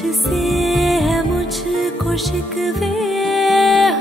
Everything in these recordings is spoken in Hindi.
तुझसे है मुझको शिकवे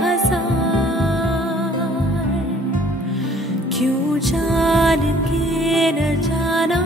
हज़ार क्यों जान के न जाना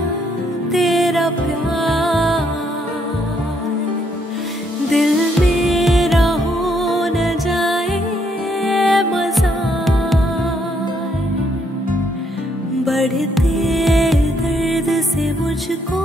तेरा प्यार? दिल मेरा हो न जाए मज़ा बढ़ते दर्द से मुझको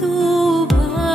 तू भाग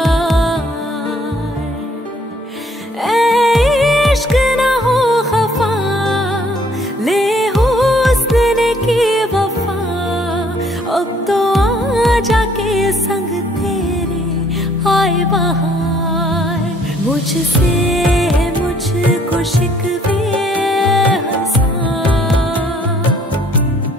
you feel.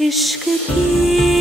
इश्क की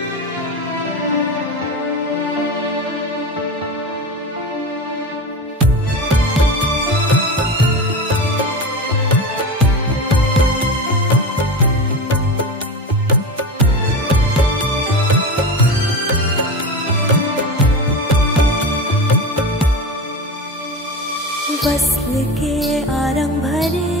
के आरंभ रे।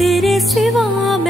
तेरे सिवा मैं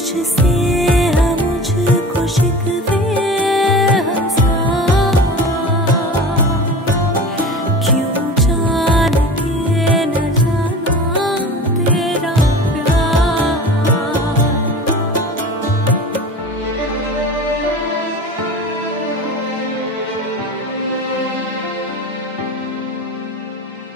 watch see. sea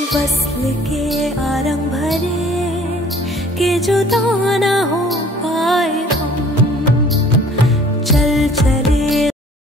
वस्ल के आरंभ रे के जो दाना हो पाए।